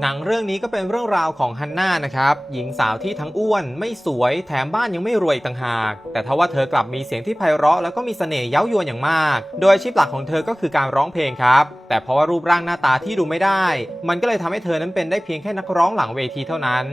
หนังเรื่องนี้ก็เป็นเรื่องราวของฮันน่านะครับ หญิงสาวที่ทั้งอ้วน ไม่สวยแถมบ้านยังไม่รวยอีกต่างหาก แต่ทว่าเธอกลับมีเสียงที่ไพเราะแล้วก็มีเสน่ห์เย้ายวนอย่างมาก โดยอาชีพหลักของเธอก็คือการร้องเพลงครับ แต่เพราะว่ารูปร่างหน้าตาที่ดูไม่ได้ มันก็เลยทำให้เธอนั้นเป็นได้เพียงแค่นักร้องหลังเวทีเท่านั้น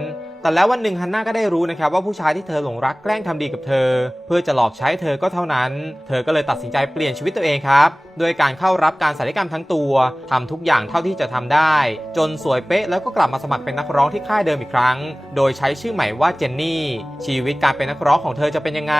แต่แล้ววันหนึ่งฮันน่าก็ได้รู้นะครับว่าผู้ชายที่เธอหลงรักแกล้งทำดีกับเธอ เพื่อจะหลอกใช้เธอก็เท่านั้น เธอก็เลยตัดสินใจเปลี่ยนชีวิตตัวเองครับโดยการเข้ารับการศัลยกรรมทั้งตัวทำทุกอย่างเท่าที่จะทำได้ จนสวยเป๊ะแล้วก็กลับมาสมัครเป็นนักร้องที่ค่ายเดิมอีกครั้ง โดยใช้ชื่อใหม่ว่าเจนนี่ ชีวิตการเป็นนักร้องของเธอจะเป็นยังไง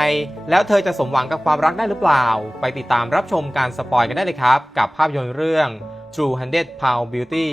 แล้วเธอจะสมหวังกับความรักได้หรือเปล่า ไปติดตามรับชมการสปอยกันได้เลยครับ กับภาพยนตร์เรื่อง True 100 Pound Beauty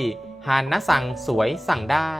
ฮานนะสั่งสวยสั่งได้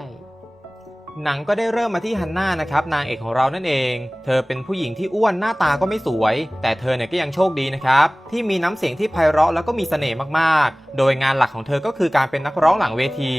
หนังก็ได้เริ่มมาที่ฮันน่านะครับนางเอกของเรานั่นเอง เธอเป็นผู้หญิงที่อ้วนหน้าตาก็ไม่สวย แต่เธอเนี่ยก็ยังโชคดีนะครับที่มีน้ำเสียงที่ไพเราะแล้วก็มีเสน่ห์มากๆ โดยงานหลักของเธอก็คือการเป็นนักร้องหลังเวที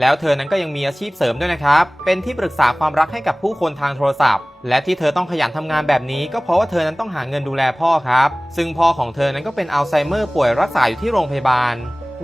แล้วเธอนั้นก็ยังมีอาชีพเสริมด้วยนะครับเป็นที่ปรึกษาความรักให้กับผู้คนทางโทรศัพท์และที่เธอต้องขยันทำงานแบบนี้ก็เพราะว่าเธอนั้นต้องหาเงินดูแลพ่อครับ ซึ่งพ่อของเธอนั้นก็เป็นอัลไซเมอร์ป่วยรักษาอยู่ที่โรงพยาบาล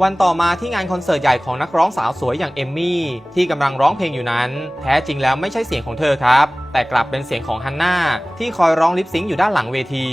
วันต่อมาที่งานคอนเสิร์ตใหญ่ของนักร้องสาวสวยอย่างเอมมี่ที่กำลังร้องเพลงอยู่นั้น แท้จริงแล้วไม่ใช่เสียงของเธอครับ แต่กลับเป็นเสียงของฮันน่าที่คอยร้องลิปซิงค์อยู่ด้านหลังเวที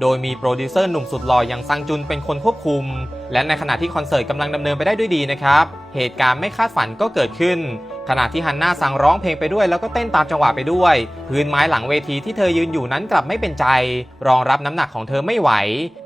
โดยมีโปรดิวเซอร์หนุ่มสุดหล่ออย่างซังจุนเป็นคนควบคุม และในขณะที่คอนเสิร์ตกำลังดำเนินไปได้ด้วยดีนะครับ เหตุการณ์ไม่คาดฝันก็เกิดขึ้น ขณะที่ฮันน่าสั่งร้องเพลงไปด้วยแล้วก็เต้นตามจังหวะไปด้วย พื้นไม้หลังเวทีที่เธอยืนอยู่นั้นกลับไม่เป็นใจ รองรับน้ำหนักของเธอไม่ไหว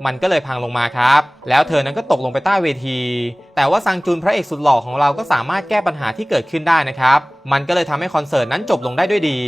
มันก็เลยพังลงมาครับ แล้วเธอนั้นก็ตกลงไปใต้เวที แต่ว่าซังจุนพระเอกสุดหล่อของเราก็สามารถแก้ปัญหาที่เกิดขึ้นได้นะครับ มันก็เลยทำให้คอนเสิร์ตนั้นจบลงได้ด้วยดี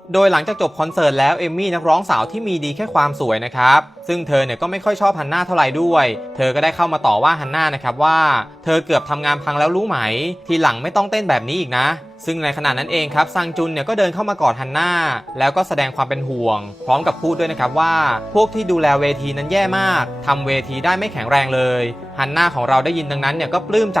โดยหลังจากจบคอนเสิร์ตแล้วเอมมี่นักร้องสาวที่มีดีแค่ความสวยนะครับ ซึ่งเธอเนี่ยก็ไม่ค่อยชอบฮันน่าเท่าไหร่ด้วย เธอก็ได้เข้ามาต่อว่าฮันน่านะครับว่า เธอเกือบทำงานพังแล้วรู้ไหม ทีหลังไม่ต้องเต้นแบบนี้อีกนะ ซึ่งในขณะนั้นเองครับซังจุนเนี่ยก็เดินเข้ามากอดฮันน่าแล้วก็แสดงความเป็นห่วง พร้อมกับพูดด้วยนะครับว่า พวกที่ดูแลเวทีนั้นแย่มากทำเวทีได้ไม่แข็งแรงเลยฮันน่าของเราได้ยินดังนั้นเนี่ยก็ปลื้มใจ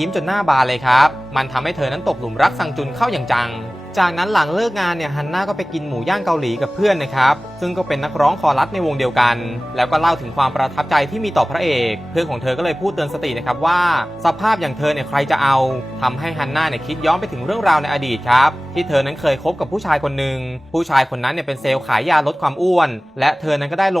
ยิ้มจนหน้าบานเลยครับมันทำให้เธอนั้นตกหลุมรักซังจุนเข้าอย่างจัง จากนั้นหลังเลิกงานเนี่ยฮันน่าก็ไปกินหมูย่างเกาหลีกับเพื่อนนะครับ ซึ่งก็เป็นนักร้องคอรัสในวงเดียวกัน แล้วก็เล่าถึงความประทับใจที่มีต่อพระเอก เพื่อนของเธอก็เลยพูดเตือนสตินะครับว่า สภาพอย่างเธอเนี่ยใครจะเอาทำให้ฮันน่าเนี่ยคิดย้อนไปถึงเรื่องราวในอดีตครับ ที่เธอนั้นเคยคบกับผู้ชายคนหนึ่งผู้ชายคนนั้นเนี่ยเป็นเซลล์ขายยาลดความอ้วน และเธอนั้นก็ได้ล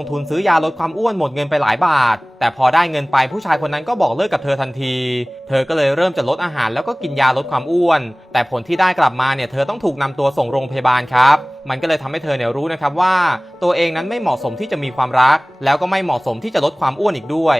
งทุนซื้อยาลดความอ้วนหมดเงินไปหลายบาท แต่พอได้เงินไปผู้ชายคนนั้นก็บอกเลิกกับเธอทันที เธอก็เลยเริ่มจะลดอาหารแล้วก็กินยาลดความอ้วน แต่ผลที่ได้กลับมาเนี่ยเธอต้องถูกนำตัวส่งโรงพยาบาลครับมันก็เลยทำให้เธอเนี่ยรู้นะครับว่า ตัวเองนั้นไม่เหมาะสมที่จะมีความรัก แล้วก็ไม่เหมาะสมที่จะลดความอ้วนอีกด้วย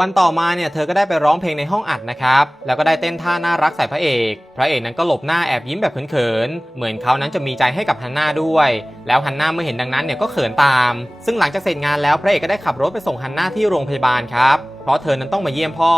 วันต่อมาเนี่ยเธอก็ได้ไปร้องเพลงในห้องอัดนะครับ แล้วก็ได้เต้นท่าน่ารักใส่พระเอก พระเอกนั้นก็หลบหน้าแอบยิ้มแบบเขินๆ เหมือนเขานั้นจะมีใจให้กับฮันน่าด้วย แล้วฮันน่าเมื่อเห็นดังนั้นเนี่ยก็เขินตาม ซึ่งหลังจากเสร็จงานแล้วพระเอกก็ได้ขับรถไปส่งฮันน่าที่โรงพยาบาลครับเพราะเธอนั้นต้องมาเยี่ยมพ่อ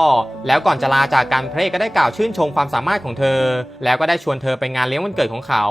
แล้วก่อนจะลาจากกันพระเอกก็ได้กล่าวชื่นชมความสามารถของเธอ แล้วก็ได้ชวนเธอไปงานเลี้ยงวันเกิดของเขา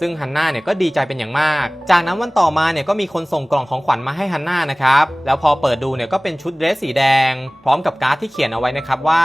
ซึ่งฮันน่าเนี่ยก็ดีใจเป็นอย่างมาก จากนั้นวันต่อมาเนี่ยก็มีคนส่งกล่องของขวัญมาให้ฮันน่านะครับ แล้วพอเปิดดูเนี่ยก็เป็นชุดเดรสสีแดง พร้อมกับการ์ดที่เขียนเอาไว้นะครับว่า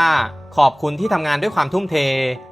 ขอบคุณที่ทำงานด้วยความทุ่มเท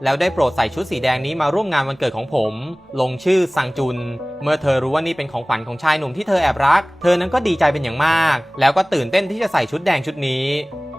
แล้วได้โปรดใส่ชุดสีแดงนี้มาร่วมงานวันเกิดของผม ลงชื่อซังจุน เมื่อเธอรู้ว่านี่เป็นของขวัญของชายหนุ่มที่เธอแอบรัก เธอนั้นก็ดีใจเป็นอย่างมาก แล้วก็ตื่นเต้นที่จะใส่ชุดแดงชุดนี้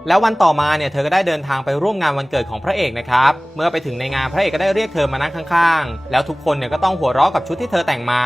แล้ววันต่อมาเนี่ยเธอก็ได้เดินทางไปร่วมงานวันเกิดของพระเอกนะครับ เมื่อไปถึงในงานพระเอกก็ได้เรียกเธอมานั่งข้างๆ แล้วทุกคนเนี่ยก็ต้องหัวเราะกับชุดที่เธอแต่งมา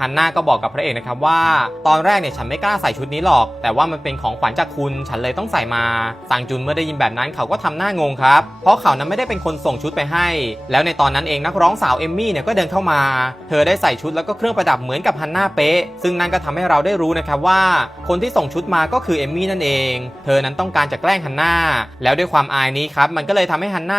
ฮันน่าก็บอกกับพระเอกนะครับว่า ตอนแรกเนี่ยฉันไม่กล้าใส่ชุดนี้หรอก แต่ว่ามันเป็นของขวัญจากคุณฉันเลยต้องใส่มาซังจุนเมื่อได้ยินแบบนั้นเขาก็ทำหน้างงครับเพราะเขานั้นไม่ได้เป็นคนส่งชุดไปให้ แล้วในตอนนั้นเองนักร้องสาวเอมมี่เนี่ยก็เดินเข้ามา เธอได้ใส่ชุดแล้วก็เครื่องประดับเหมือนกับฮันน่าเป๊ะซึ่งนั่นก็ทำให้เราได้รู้นะครับว่า คนที่ส่งชุดมาก็คือเอมมี่นั่นเอง เธอนั้นต้องการจะแกล้งฮันน่าแล้วด้วยความอายนี้ครับมันก็เลยทำให้ฮันน่า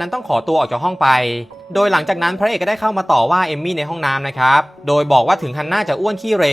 นั้นต้องขอตัวออกจากห้องไป โดยหลังจากนั้นพระเอกก็ได้เข้ามาต่อว่าเอมมี่ในห้องน้ำนะครับโดยบอกว่าถึงฮันน่าจะอ้วนขี้เร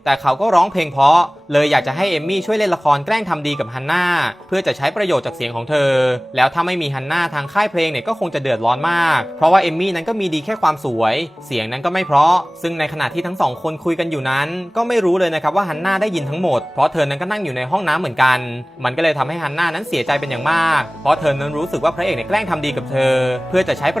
แต่เขาก็ร้องเพลงเพราะเลยอยากจะให้เอมมี่ช่วยเล่นละครแกล้งทำดีกับฮันน่าเพื่อจะใช้ประโยชน์จากเสียงของเธอ แล้วถ้าไม่มีฮันน่าทางค่ายเพลงเนี่ยก็คงจะเดือดร้อนมาก เพราะว่าเอมมี่นั้นก็มีดีแค่ความสวย เสียงนั้นก็ไม่เพราะ ซึ่งในขณะที่ทั้งสองคนคุยกันอยู่นั้น ก็ไม่รู้เลยนะครับว่าฮันน่าได้ยินทั้งหมด เพราะเธอนั้นก็นั่งอยู่ในห้องน้ำเหมือนกัน มันก็เลยทำให้ฮันน่านั้นเสียใจเป็นอย่างมาก เพราะเธอนั้นรู้สึกว่าพระเอกเนี่ยแกล้งทำดีกับเธอ เพื่อจะใช้ป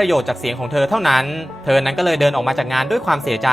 ระโยชน์จากเสียงของเธอเท่านั้น เธอนั้นก็เลยเดินออกมาจากงานด้วยความเสียใจ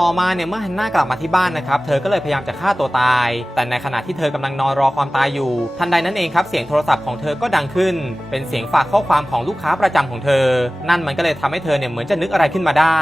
ต่อมาเนี่ยเมื่อฮันน่ากลับมาที่บ้านนะครับเธอก็เลยพยายามจะฆ่าตัวตาย แต่ในขณะที่เธอกำลังนอนรอความตายอยู่ ทันใดนั้นเองครับเสียงโทรศัพท์ของเธอก็ดังขึ้น เป็นเสียงฝากข้อความของลูกค้าประจำของเธอ นั่นมันก็เลยทำให้เธอเนี่ยเหมือนจะนึกอะไรขึ้นมาได้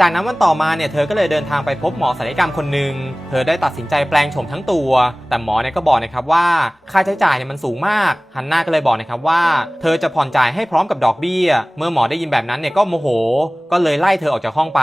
จากนั้นวันต่อมาเนี่ยเธอก็เลยเดินทางไปพบหมอศัลยกรรมคนหนึ่ง เธอได้ตัดสินใจแปลงโฉมทั้งตัว แต่หมอเนี่ยก็บอกนะครับว่าค่าใช้จ่ายเนี่ยมันสูงมาก ฮันน่าก็เลยบอกนะครับว่า เธอจะผ่อนจ่ายให้พร้อมกับดอกเบี้ย เมื่อหมอได้ยินแบบนั้นเนี่ยก็โมโหก็เลยไล่เธอออกจากห้องไป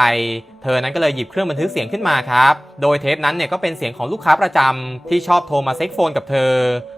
เธอนั้นก็เลยหยิบเครื่องบันทึกเสียงขึ้นมาครับ โดยเทปนั้นเนี่ยก็เป็นเสียงของลูกค้าประจำที่ชอบโทรมาเซ็กโฟนกับเธอ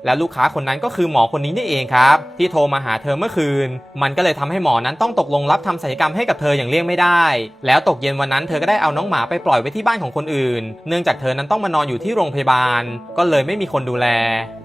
และลูกค้าคนนั้นก็คือหมอคนนี้นี่เองครับ ที่โทรมาหาเธอเมื่อคืน มันก็เลยทำให้หมอนั้นต้องตกลงรับทำศัลยกรรมให้กับเธออย่างเลี่ยงไม่ได้ แล้วตกเย็นวันนั้นเธอก็ได้เอาน้องหมาไปปล่อยไว้ที่บ้านของคนอื่น เนื่องจากเธอนั้นต้องมานอนอยู่ที่โรงพยาบาล ก็เลยไม่มีคนดูแล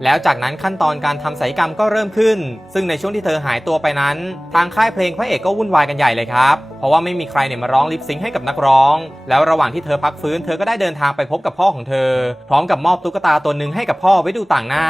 แล้วจากนั้นขั้นตอนการทำศัลยกรรมก็เริ่มขึ้น ซึ่งในช่วงที่เธอหายตัวไปนั้น ทางค่ายเพลงพระเอกก็วุ่นวายกันใหญ่เลยครับ เพราะว่าไม่ไมีใครเนี่ยมาร้องลิปซิงค์ให้กับนักร้อง แล้วระหว่างที่เธอพักฟื้นเธอก็ได้เดินทางไปพบกับพ่อของเธอ พร้อมกับมอบตุ๊กตาตัวหนึ่งให้กับพ่อไว้ดูต่างหน้า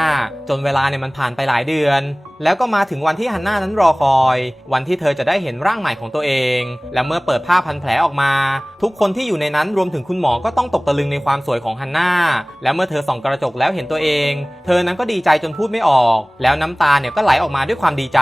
จนเวลาเนี่ยมันผ่านไปหลายเดือน แล้วก็มาถึงวันที่ฮันน่านั้นรอคอย วันที่เธอจะได้เห็นร่างใหม่ของตัวเอง และเมื่อเปิดผ้าพันแผลออกมา ทุกคนที่อยู่ในนั้นรวมถึงคุณหมอก็ต้องตกตะลึงในความสวยของฮันน่าและเมื่อเธอส่องกระจกแล้วเห็นตัวเอง เธอนั้นก็ดีใจจนพูดไม่ออก แล้วน้ำตาเนี่ยก็ไหลออกมาด้วยความดีใจ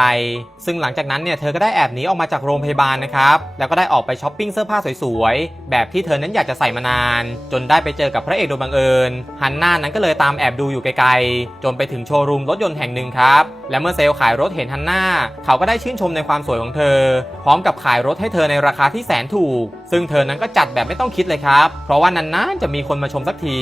ซึ่งหลังจากนั้นเนี่ยเธอก็ได้แอบหนีออกมาจากโรงพยาบาลนะครับแล้วก็ได้ออกไปช้อปปิ้งเสื้อผ้าสวยๆแบบที่เธอนั้นอยากจะใส่มานาน จนได้ไปเจอกับพระเอกโดยบังเอิญฮันน่านั้นก็เลยตามแอบดูอยู่ไกลๆจนไปถึงโชว์รูมรถยนต์แห่งหนึ่งครับและเมื่อเซลลขายรถเห็นฮันน่าเขาก็ได้ชื่นชมในความสวยของเธอ พร้อมกับขายรถให้เธอในราคาที่แสนถูก ซึ่งเธอนั้นก็จัดแบบไม่ต้องคิดเลยครับ เพราะว่านานๆจะมีคนมาชมสักที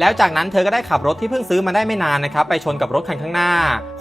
แล้วจากนั้นเธอก็ได้ขับรถที่เพิ่งซื้อมาได้ไม่นานนะครับไปชนกับรถคันข้างหน้า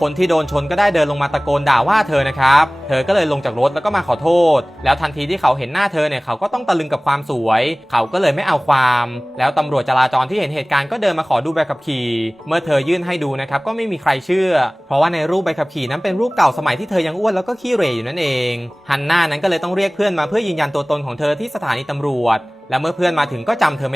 คนที่โดนชนก็ได้เดินลงมาตะโกนด่าว่าเธอนะครับเธอก็เลยลงจากรถแล้วก็มาขอโทษ แล้วทันทีที่เขาเห็นหน้าเธอเนี่ยเขาก็ต้องตะลึงกับความสวย เขาก็เลยไม่เอาความ แล้วตำรวจจราจรที่เห็นเหตุการณ์ก็เดินมาขอดูใบขับขี่ เมื่อเธอยื่นให้ดูนะครับก็ไม่มีใครเชื่อ เพราะว่าในรูปใบขับขี่นั้นเป็นรูปเก่าสมัยที่เธอยังอ้วนแล้วก็ขี้เหร่อยู่นั่นเองฮันน่านั้นก็เลยต้องเรียกเพื่อนมาเพื่อยืนยันตัวตนของเธอที่สถานีตำรวจ และเมื่อเพื่อนมาถึงก็จำเธอไ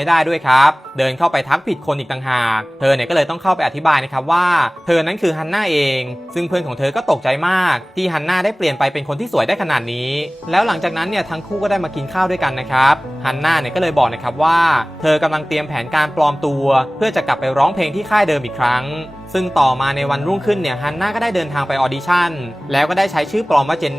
ม่ได้ด้วยครับ เดินเข้าไปทักผิดคนอีกต่างหาก เธอเนี่ยก็เลยต้องเข้าไปอธิบายนะครับว่า เธอนั้นคือฮันน่าเอง ซึ่งเพื่อนของเธอก็ตกใจมาก ที่ฮันน่าได้เปลี่ยนไปเป็นคนที่สวยได้ขนาดนี้ แล้วหลังจากนั้นเนี่ยทั้งคู่ก็ได้มากินข้าวด้วยกันนะครับฮันน่าเนี่ยก็เลยบอกนะครับว่า เธอกำลังเตรียมแผนการปลอมตัว เพื่อจะกลับไปร้องเพลงที่ค่ายเดิมอีกครั้ง ซึ่งต่อมาในวันรุ่งขึ้นเนี่ยฮันน่าก็ได้เดินทางไปออดิชั่น แล้วก็ได้ใช้ชื่อปลอมว่าเจน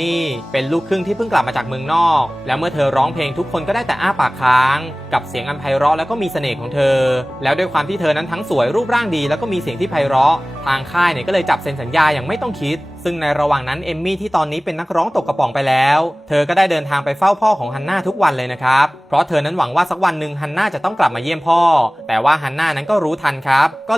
นี่ เป็นลูกครึ่งที่เพิ่งกลับมาจากเมืองนอก แล้วเมื่อเธอร้องเพลงทุกคนก็ได้แต่อ้าปากค้าง กับเสียงอันไพเราะแล้วก็มีเสน่ห์ของเธอ แล้วด้วยความที่เธอนั้นทั้งสวยรูปร่างดี แล้วก็มีเสียงที่ไพเราะ ทางค่ายเนี่ยก็เลยจับเซ็นสัญญาอย่างไม่ต้องคิด ซึ่งในระหว่างนั้นเอมมี่ที่ตอนนี้เป็นนักร้องตกกระป๋องไปแล้ว เธอก็ได้เดินทางไปเฝ้าพ่อของฮันน่าทุกวันเลยนะครับ เพราะเธอนั้นหวังว่าสักวันหนึ่งฮันน่าจะต้องกลับมาเยี่ยมพ่อ แต่ว่าฮันน่านั้นก็รู้ทันครับ ก็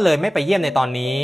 เลยไม่ไปเยี่ยมในตอนนี้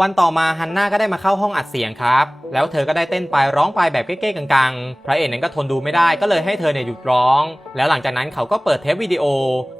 วันต่อมาฮันน่าก็ได้มาเข้าห้องอัดเสียงครับ แล้วเธอก็ได้เต้นไปร้องไปแบบเก้ๆกังๆ พระเอกนั้นก็ทนดูไม่ได้ก็เลยให้เธอเนี่ยหยุดร้อง แล้วหลังจากนั้นเขาก็เปิดเทปวิดีโอ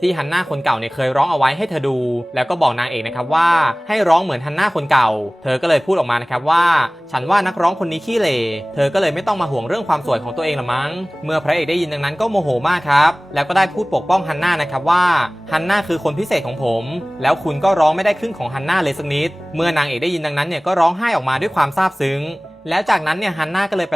ที่ฮันน่าคนเก่าเนี่ยเคยร้องเอาไว้ให้เธอดู แล้วก็บอกนางเอกนะครับว่าให้ร้องเหมือนฮันน่าคนเก่า เธอก็เลยพูดออกมานะครับว่า ฉันว่านักร้องคนนี้ขี้เหร่เธอก็เลยไม่ต้องมาห่วงเรื่องความสวยของตัวเองละมั้ง เมื่อพระเอกได้ยินดังนั้นก็โมโหมากครับ แล้วก็ได้พูดปกป้องฮันน่านะครับว่าฮันน่าคือคนพิเศษของผม แล้วคุณก็ร้องไม่ได้ครึ่งของฮันน่าเลยสักนิด เมื่อนางเอกได้ยินดังนั้นเนี่ยก็ร้องไห้ออกมาด้วยความซาบซึ้ง แล้วจากนั้นเนี่ยฮันน่าก็เลยไป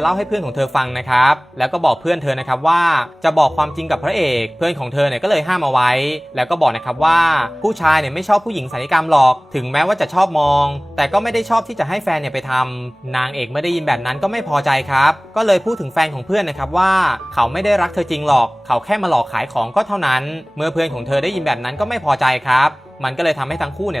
เล่าให้เพื่อนของเธอฟังนะครับ แล้วก็บอกเพื่อนเธอนะครับว่าจะบอกความจริงกับพระเอก เพื่อนของเธอเนี่ยก็เลยห้ามเอาไว้ แล้วก็บอกนะครับว่าผู้ชายเนี่ยไม่ชอบผู้หญิงสัญญกรรมหรอก ถึงแม้ว่าจะชอบมอง แต่ก็ไม่ได้ชอบที่จะให้แฟนเนี่ยไปทำนางเอกไม่ได้ยินแบบนั้นก็ไม่พอใจครับ ก็เลยพูดถึงแฟนของเพื่อนนะครับว่า เขาไม่ได้รักเธอจริงหรอก เขาแค่มาหลอกขายของก็เท่านั้น เมื่อเพื่อนของเธอได้ยินแบบนั้นก็ไม่พอใจครับ มันก็เลยทำให้ทั้งคู่เนี่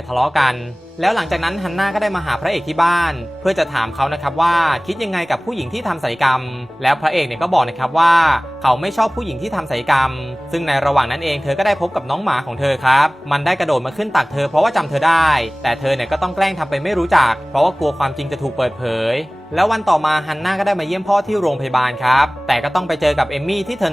ยทะเลาะกันแล้วหลังจากนั้นฮันน่าก็ได้มาหาพระเอกที่บ้าน เพื่อจะถามเขานะครับว่าคิดยังไงกับผู้หญิงที่ทำศัลยกรรม แล้วพระเอกเนี่ยก็บอกนะครับว่า เขาไม่ชอบผู้หญิงที่ทำศัลยกรรม ซึ่งในระหว่างนั้นเองเธอก็ได้พบกับน้องหมาของเธอครับ มันได้กระโดดมาขึ้นตักเธอเพราะว่าจำเธอได้ แต่เธอเนี่ยก็ต้องแกล้งทำเป็นไม่รู้จัก เพราะว่ากลัวความจริงจะถูกเปิดเผยแล้ววันต่อมาฮันน่าก็ได้มาเยี่ยมพ่อที่โรงพยาบาลครับ แต่ก็ต้องไปเจอกับเอมมี่ที่เธอ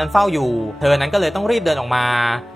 นั้นเฝ้าอยู่ เธอนั้นก็เลยต้องรีบเดินออกมา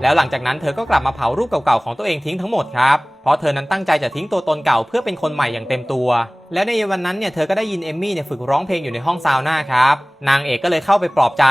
แล้วหลังจากนั้นเธอก็กลับมาเผารูปเก่าๆของตัวเองทิ้งทั้งหมดครับ เพราะเธอนั้นตั้งใจจะทิ้งตัวตนเก่าเพื่อเป็นคนใหม่อย่างเต็มตัว แล้วในวันนั้นเนี่ยเธอก็ได้ยินเอมมี่เนี่ยฝึกร้องเพลงอยู่ในห้องซาวน่าครับ นางเอกก็เลยเข้าไปปลอบใจ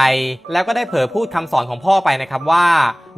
แล้วก็ได้เผลอพูดคำสอนของพ่อไปนะครับว่า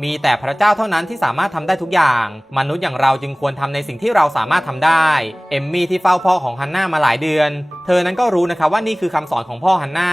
มีแต่พระเจ้าเท่านั้นที่สามารถทำได้ทุกอย่าง มนุษย์อย่างเราจึงควรทำในสิ่งที่เราสามารถทำได้ เอมมี่ที่เฝ้าพ่อของฮันน่ามาหลายเดือน เธอนั้นก็รู้นะครับว่านี่คือคำสอนของพ่อฮันน่า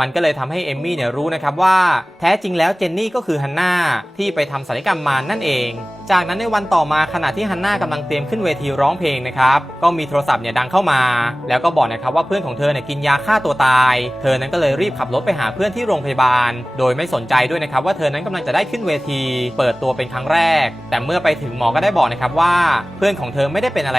มันก็เลยทำให้เอมมี่เนี่ยรู้นะครับว่า แท้จริงแล้วเจนนี่ก็คือฮันน่าที่ไปทำศัลยกรรมมานั่นเอง จากนั้นในวันต่อมาขณะที่ฮันน่ากำลังเตรียมขึ้นเวทีร้องเพลงนะครับก็มีโทรศัพท์เนี่ยดังเข้ามา แล้วก็บอกนะครับว่าเพื่อนของเธอเนี่ยกินยาฆ่าตัวตาย เธอนั้นก็เลยรีบขับรถไปหาเพื่อนที่โรงพยาบาล โดยไม่สนใจด้วยนะครับว่าเธอนั้นกำลังจะได้ขึ้นเวที เปิดตัวเป็นครั้งแรก แต่เมื่อไปถึงหมอก็ได้บอกนะครับว่า เพื่อนของเธอไม่ได้เป็นอะไร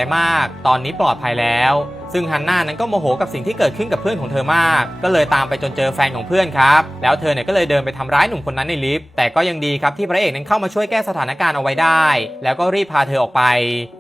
มาก ตอนนี้ปลอดภัยแล้ว ซึ่งฮันน่านั้นก็โมโหกับสิ่งที่เกิดขึ้นกับเพื่อนของเธอมาก ก็เลยตามไปจนเจอแฟนของเพื่อนครับ แล้วเธอเนี่ยก็เลยเดินไปทำร้ายหนุ่มคนนั้นในลิฟต์ แต่ก็ยังดีครับที่พระเอกนั้นเข้ามาช่วยแก้สถานการณ์เอาไว้ได้ แล้วก็รีบพาเธอออกไป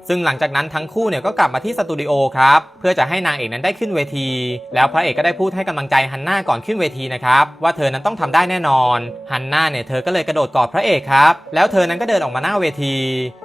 ซึ่งหลังจากนั้นทั้งคู่เนี่ยก็กลับมาที่สตูดิโอครับ เพื่อจะให้นางเอกนั้นได้ขึ้นเวที แล้วพระเอกก็ได้พูดให้กำลังใจฮันน่าก่อนขึ้นเวทีนะครับว่าเธอนั้นต้องทำได้แน่นอน ฮันน่าเนี่ยเธอก็เลยกระโดดกอดพระเอกครับ แล้วเธอนั้นก็เดินออกมาหน้าเวที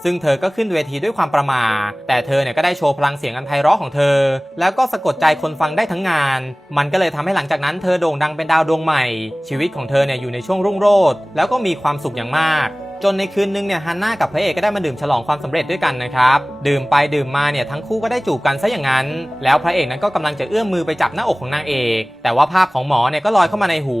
ซึ่งเธอก็ขึ้นเวทีด้วยความประมา แต่เธอเนี่ยก็ได้โชว์พลังเสียงอันไพเราะของเธอแล้วก็สะกดใจคนฟังได้ทั้งงาน มันก็เลยทำให้หลังจากนั้นเธอโด่งดังเป็นดาวดวงใหม่ ชีวิตของเธอเนี่ยอยู่ในช่วงรุ่งโรจน์แล้วก็มีความสุขอย่างมาก จนในคืนนึงเนี่ยฮันน่ากับพระเอกก็ได้มาดื่มฉลองความสำเร็จด้วยกันนะครับ ดื่มไปดื่มมาเนี่ยทั้งคู่ก็ได้จูบกันซะอย่างนั้น แล้วพระเอกนั้นก็กำลังจะเอื้อมมือไปจับหน้าอกของนางเอก แต่ว่าภาพของหมอเนี่ยก็ลอยเข้ามาในหั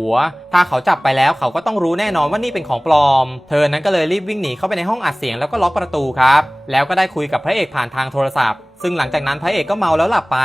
ว ถ้าเขาจับไปแล้วเขาก็ต้องรู้แน่นอนว่านี่เป็นของปลอม เธอนั้นก็เลยรีบวิ่งหนีเข้าไปในห้องอัดเสียงแล้วก็ล็อกประตูครับ แล้วก็ได้คุยกับพระเอกผ่านทางโทรศัพท์ ซึ่งหลังจากนั้นพระเอกก็เมาแล้วหลับไป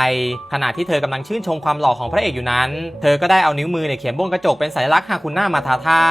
ขณะที่เธอกำลังชื่นชมความหล่อของพระเอกอยู่นั้น เธอก็ได้เอานิ้วมือเนี่ยเขียนบนกระจกเป็นสัญลักษณ์ฮาคุน่ามาทาท่า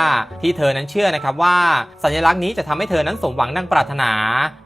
ที่เธอนั้นเชื่อนะครับว่า สัญลักษณ์นี้จะทำให้เธอนั้นสมหวังดังปรารถนา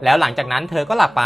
แล้วหลังจากนั้นเธอก็หลับไป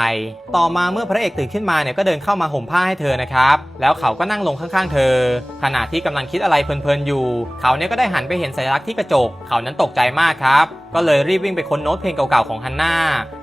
ต่อมาเมื่อพระเอกตื่นขึ้นมาเนี่ยก็เดินเข้ามาห่มผ้าให้เธอนะครับแล้วเขาก็นั่งลงข้างๆ เธอ ขณะที่กำลังคิดอะไรเพลินๆอยู่ เขาเนี่ยก็ได้หันไปเห็นสัญลักษณ์ที่กระจก เขานั้นตกใจมากครับก็เลยรีบวิ่งไปค้นโน้ตเพลงเก่าๆของฮันน่า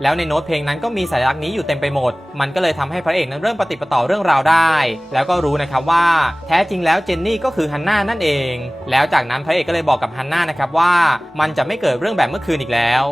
แล้วในโน้ตเพลงนั้นก็มีสัญลักษณ์นี้อยู่เต็มไปหมด มันก็เลยททำให้พระเอกนั้นเริ่มปฏิปต่อเรื่องราวได้ แล้วก็รู้นะครับว่าแท้จริงแล้วเจนนี่ก็คือฮันน่านั่นเอง แล้วจากนั้นพระเอกก็เลยบอกกับฮันน่านะครับว่ามันจะไม่เกิดเรื่องแบบเมื่อคืนอีกแล้ว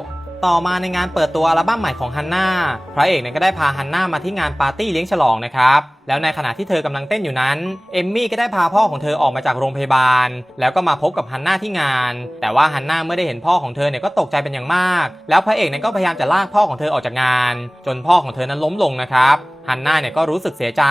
ต่อมาในงานเปิดตัวอัลบั้มใหม่ของฮันน่า พระเอกเนี่ยก็ได้พาฮันน่ามาที่งานปาร์ตี้เลี้ยงฉลองนะครับ แล้วในขณะที่เธอกำลังเต้นอยู่นั้น เอมมี่ก็ได้พาพ่อของเธอออกมาจากโรงพยาบาล แล้วก็มาพบกับฮันน่าที่งาน แต่ว่าฮันน่าเมื่อได้เห็นพ่อของเธอเนี่ยก็ตกใจเป็นอย่างมาก แล้วพระเอกเนี่ยก็พยายามจะลากพ่อของเธอออกจากงาน จนพ่อของเธอนั้นล้มลงนะครับ ฮันน่าเนี่ยก็รู้สึกเสียใจ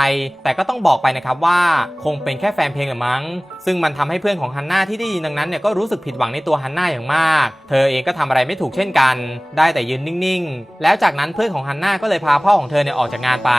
แต่ก็ต้องบอกไปนะครับว่าคงเป็นแค่แฟนเพลงหรือมั้งซึ่งมันทำให้เพื่อนของฮันน่าที่ได้ยินดังนั้นเนี่ยก็รู้สึกผิดหวังในตัวฮันน่าอย่างมาก เธอเองก็ทำอะไรไม่ถูกเช่นกัน ได้แต่ยืนนิ่งๆ แล้วจากนั้นเพื่อนของฮันน่าก็เลยพาพ่อของเธอเนี่ยออกจากงานไป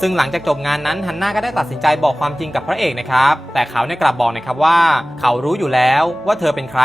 ซึ่งหลังจากจบงานนั้นฮันน่าก็ได้ตัดสินใจบอกความจริงกับพระเอกนะครับ แต่เขาเนี่ยกลับบอกนะครับว่า เขารู้อยู่แล้วว่าเธอเป็นใคร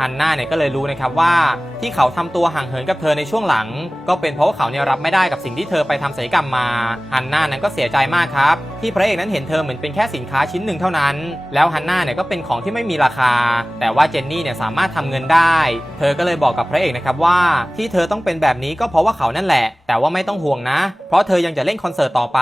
ฮันน่าเนี่ยก็เลยรู้นะครับว่า ที่เขาทำตัวห่างเหินกับเธอในช่วงหลัง ก็เป็นเพราะว่าเขาเนี่ยรับไม่ได้กับสิ่งที่เธอไปทำศัลยกรรมมาฮันน่านั้นก็เสียใจมากครับที่พระเอกนั้นเห็นเธอเหมือนเป็นแค่สินค้าชิ้นหนึ่งเท่านั้น แล้วฮันน่าเนี่ยก็เป็นของที่ไม่มีราคา แต่ว่าเจนนี่เนี่ยสามารถทำเงินได้ เธอก็เลยบอกกับพระเอกนะครับว่าที่เธอต้องเป็นแบบนี้ก็เพราะว่าเขานั่นแหละ แต่ว่าไม่ต้องห่วงนะ เพราะเธอยังจะเล่นคอนเสิร์ตต่อไป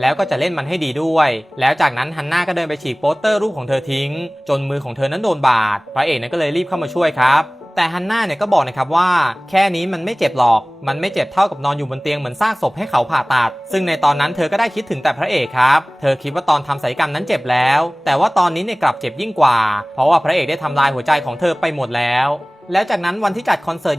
แล้วก็จะเล่นมันให้ดีด้วย แล้วจากนั้นฮันน่าก็เดินไปฉีกโปสเตอร์รูปของเธอทิ้ง จนมือของเธอนั้นโดนบาด พระเอกนั้นก็เลยรีบเข้ามาช่วยครับ แต่ฮันน่าเนี่ยก็บอกนะครับว่า แค่นี้มันไม่เจ็บหรอก มันไม่เจ็บเท่ากับนอนอยู่บนเตียงเหมือนซากศพให้เขาผ่าตัด ซึ่งในตอนนั้นเธอก็ได้คิดถึงแต่พระเอกครับ เธอคิดว่าตอนทำศัลยกรรมนั้นเจ็บแล้ว แต่ว่าตอนนี้เนี่ยกลับเจ็บยิ่งกว่า เพราะว่าพระเอกได้ทำลายหัวใจของเธอไปหมดแล้ว แล้วจากนั้นวันที่จัดคอนเสิร์ต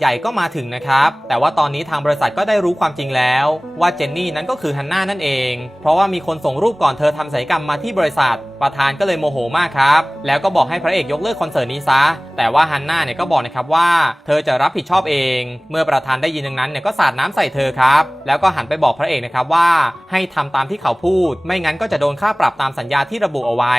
ใหญ่ก็มาถึงนะครับ แต่ว่าตอนนี้ทางบริษัทก็ได้รู้ความจริงแล้ว ว่าเจนนี่นั้นก็คือฮันน่านั่นเอง เพราะว่ามีคนส่งรูปก่อนเธอทำศัลยกรรมมาที่บริษัท ประธานก็เลยโมโหมากครับ แล้วก็บอกให้พระเอกยกเลิกคอนเสิร์ตนี้ซะ แต่ว่าฮันน่าเนี่ยก็บอกนะครับว่า เธอจะรับผิดชอบเอง เมื่อประธานได้ยินดังนั้นเนี่ยก็สาดน้ำใส่เธอครับ แล้วก็หันไปบอกพระเอกนะครับว่า ให้ทำตามที่เขาพูด ไม่งั้นก็จะโดนค่าปรับตามสัญญาที่ระบุเอาไว้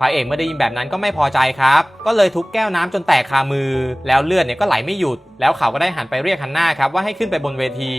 พระเอกเมื่อได้ยินแบบนั้นก็ไม่พอใจครับ ก็เลยทุบแก้วน้ำจนแตกคามือ แล้วเลือดเนี่ยก็ไหลไม่หยุด แล้วเขาก็ได้หันไปเรียกฮันน่าครับว่าให้ขึ้นไปบนเวที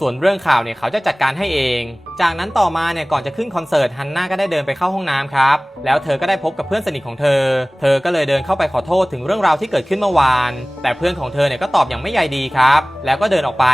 ส่วนเรื่องข่าวเนี่ยเขาจะจัดการให้เอง จากนั้นต่อมาเนี่ยก่อนจะขึ้นคอนเสิร์ตฮันน่าก็ได้เดินไปเข้าห้องน้ำครับ แล้วเธอก็ได้พบกับเพื่อนสนิทของเธอ เธอก็เลยเดินเข้าไปขอโทษถึงเรื่องราวที่เกิดขึ้นเมื่อวาน แต่เพื่อนของเธอเนี่ยก็ตอบอย่างไม่ใยดีครับ แล้วก็เดินออกไป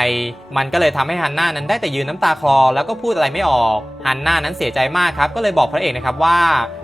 มันก็เลยทำให้ฮันน่านั้นได้แต่ยืนน้ำตาคลอ แล้วก็พูดอะไรไม่ออกฮันน่านั้นเสียใจมากครับก็เลยบอกพระเอกนะครับว่า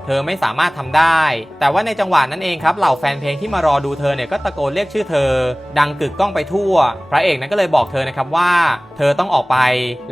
เธอไม่สามารถทำได้ แต่ว่าในจังหวะนั้นเองครับเหล่าแฟนเพลงที่มารอดูเธอเนี่ยก็ตะโกนเรียกชื่อเธอ ดังกึกก้องไปทั่ว พระเอกนั้นก็เลยบอกเธอนะครับว่า เธอต้องออกไป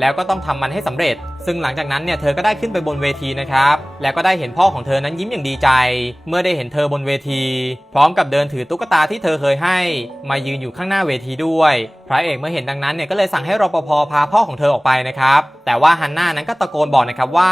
แล้วก็ต้องทำมันให้สำเร็จ ซึ่งหลังจากนั้นเนี่ยเธอก็ได้ขึ้นไปบนเวทีนะครับ แล้วก็ได้เห็นพ่อของเธอนั้นยิ้มอย่างดีใจ เมื่อได้เห็นเธอบนเวที พร้อมกับเดินถือตุ๊กตาที่เธอเคยให้มายืนอยู่ข้างหน้าเวทีด้วย พระเอกเมื่อเห็นดังนั้นเนี่ยก็เลยสั่งให้รปภพาพ่อของเธอออกไปนะครับ แต่ว่าฮันน่านั้นก็ตะโกนบอกนะครับว่า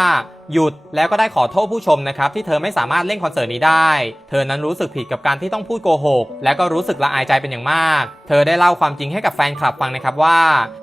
หยุดแล้วก็ได้ขอโทษผู้ชมนะครับที่เธอไม่สามารถเล่นคอนเสิร์ตนี้ได้ เธอนั้นรู้สึกผิดกับการที่ต้องพูดโกหก และก็รู้สึกละอายใจเป็นอย่างมาก เธอได้เล่าความจริงให้กับแฟนคลับฟังนะครับว่า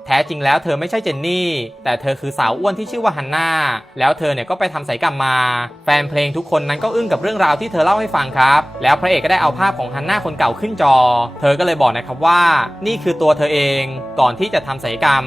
แท้จริงแล้วเธอไม่ใช่เจนนี่ แต่เธอคือสาวอ้วนที่ชื่อว่าฮันน่าแล้วเธอเนี่ยก็ไปทำศัลยกรรมมา แฟนเพลงทุกคนนั้นก็อึ้งกับเรื่องราวที่เธอเล่าให้ฟังครับ แล้วพระเอกก็ได้เอาภาพของฮันน่าคนเก่าขึ้นจอ เธอก็เลยบอกนะครับว่า นี่คือตัวเธอเองก่อนที่จะทำศัลยกรรม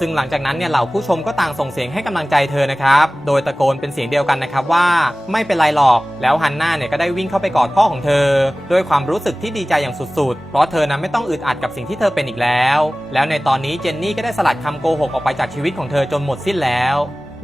ซึ่งหลังจากนั้นเนี่ยเหล่าผู้ชมก็ต่างส่งเสียงให้กำลังใจเธอนะครับ โดยตะโกนเป็นเสียงเดียวกันนะครับว่าไม่เป็นไรหรอก แล้วฮันน่าเนี่ยก็ได้วิ่งเข้าไปกอดพ่อของเธอ ด้วยความรู้สึกที่ดีใจอย่างสุดๆ เพราะเธอนั้นไม่ต้องอึดอัดกับสิ่งที่เธอเป็นอีกแล้ว แล้วในตอนนี้เจนนี่ก็ได้สลัดคำโกหกออกไปจากชีวิตของเธอจนหมดสิ้นแล้ว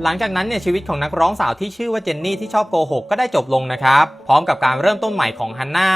หลังจากนั้นเนี่ยชีวิตของนักร้องสาวที่ชื่อว่าเจนนี่ที่ชอบโกหกก็ได้จบลงนะครับ พร้อมกับการเริ่มต้นใหม่ของฮันน่า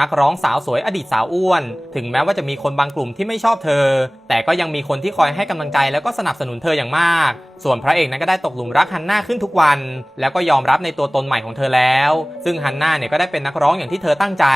นักร้องสาวสวยอดีตสาวอ้วน ถึงแม้ว่าจะมีคนบางกลุ่มที่ไม่ชอบเธอ แต่ก็ยังมีคนที่คอยให้กำลังใจแล้วก็สนับสนุนเธออย่างมากส่วนพระเอกนั้นก็ได้ตกหลุมรักฮันน่าขึ้นทุกวัน แล้วก็ยอมรับในตัวตนใหม่ของเธอแล้ว ซึ่งฮันน่าเนี่ยก็ได้เป็นนักร้องอย่างที่เธอตั้งใจ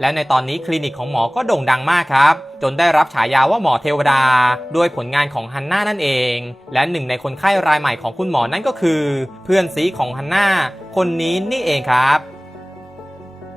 และในตอนนี้คลินิกของหมอก็โด่งดังมากครับ จนได้รับฉายาว่าหมอเทวดา ด้วยผลงานของฮันน่านั่นเอง และหนึ่งในคนไข้รายใหม่ของคุณหมอนั่นก็คือ เพื่อนซีของฮันน่าคนนี้นี่เองครับ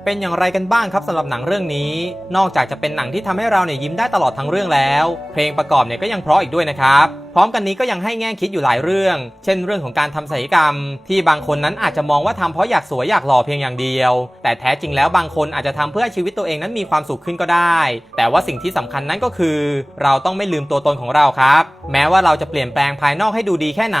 เป็นอย่างไรกันบ้างครับสำหรับหนังเรื่องนี้ นอกจากจะเป็นหนังที่ทำให้เราเนี่ยยิ้มได้ตลอดทั้งเรื่องแล้ว เพลงประกอบเนี่ยก็ยังเพราะอีกด้วยนะครับ พร้อมกันนี้ก็ยังให้แง่คิดอยู่หลายเรื่อง เช่นเรื่องของการทำศัลยกรรม ที่บางคนนั้นอาจจะมองว่าทำเพราะอยากสวยอยากหล่อเพียงอย่างเดียว แต่แท้จริงแล้วบางคนอาจจะทำเพื่อให้ชีวิตตัวเองนั้นมีความสุขขึ้นก็ได้ แต่ว่าสิ่งที่สำคัญนั้นก็คือ เราต้องไม่ลืมตัวตนของเราครับ แม้ว่าเราจะเปลี่ยนแปลงภายนอกให้ดูดีแค่ไหน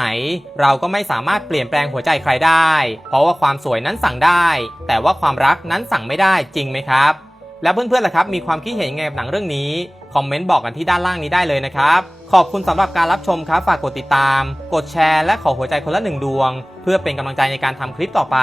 เราก็ไม่สามารถเปลี่ยนแปลงหัวใจใครได้ เพราะว่าความสวยนั้นสั่งได้ แต่ว่าความรักนั้นสั่งไม่ได้จริงไหมครับ แล้วเพื่อนๆล่ะครับมีความคิดเห็นยังไงกับหนังเรื่องนี้ คอมเมนต์บอกกันที่ด้านล่างนี้ได้เลยนะครับ ขอบคุณสำหรับการรับชมครับ ฝากกดติดตาม กดแชร์และขอหัวใจคนละหนึ่งดวง เพื่อเป็นกำลังใจในการทำคลิปต่อไป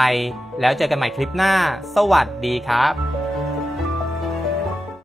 แล้วเจอกันใหม่คลิปหน้า สวัสดีครับ